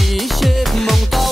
一些梦到。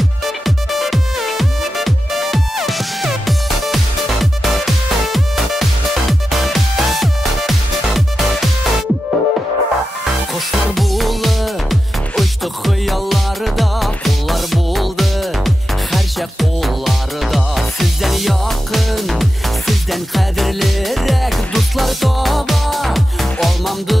tamamdır.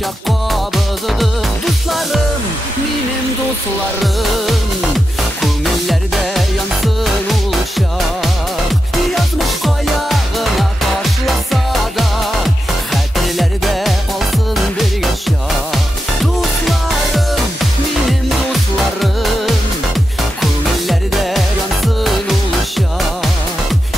Birleşip Montau'nda Uşakka bızıdı Dostlarım, benim dostlarım